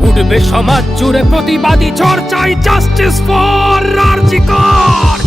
উঠবে সমাজ জুড়ে প্রতিবাদী চর্চায় জাস্টিস ফর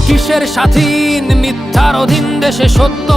কিসের স্বাধীন মিথ্যার অধীন দেশে সত্য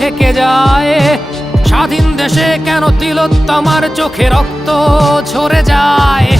ঢেকে যায়? স্বাধীন দেশে কেন তিলোত্তমার চোখে রক্ত ঝরে যায়?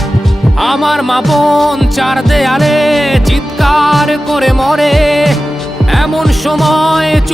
আমার মাপন চার দেয়ালে চিৎকার করে মরে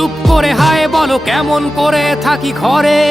চুপ করে হায় বলো, কেমন করে থাকি ঘরে?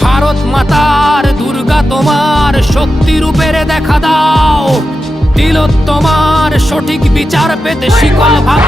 ভারত মাতার দুর্গা তোমার শক্তি রূপের দেখা দাও। দিল তিলোত্তমার সঠিক বিচার পেতে শিকল ভাঙার